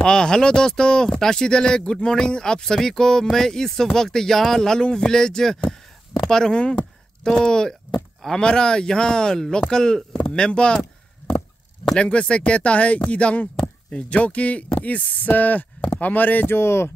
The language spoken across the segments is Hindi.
हेलो दोस्तों, टाशी दले, गुड मॉर्निंग आप सभी को। मैं इस वक्त यहाँ लालूंग विलेज पर हूँ। तो हमारा यहाँ लोकल मेंबर लैंग्वेज से कहता है ईदंग जो कि इस हमारे जो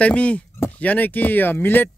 तमी, यानी कि मिलेट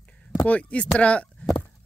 को इस तरह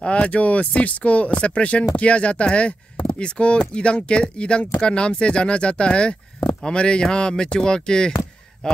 जो सीड्स को सेपरेशन किया जाता है, इसको ईदंग के ईदंग का नाम से जाना जाता है हमारे यहाँ मेचुआ के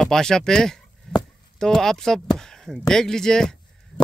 भाषा पे। तो आप सब देख लीजिए,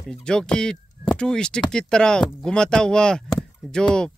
जो कि टू स्टिक की तरह घुमाता हुआ, जो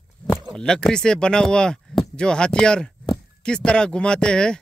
लकड़ी से बना हुआ, जो हथियार किस तरह घुमाते हैं।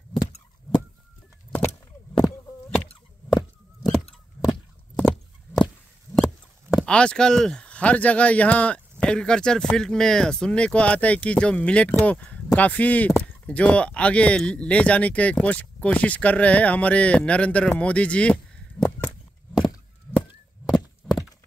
आजकल हर जगह यहाँ एग्रीकल्चर फ़ील्ड में सुनने को आता है कि जो मिलेट को काफ़ी जो आगे ले जाने के कोश, कोशिश कर रहे हैं हमारे Narendra Modi ji.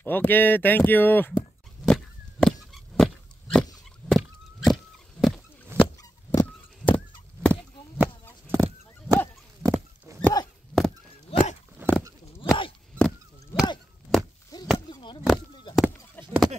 Okay thank you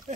Bora,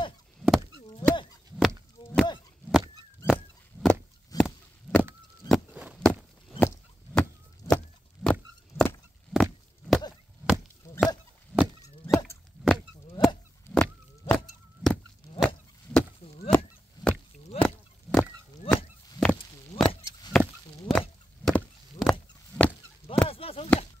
bora, bora.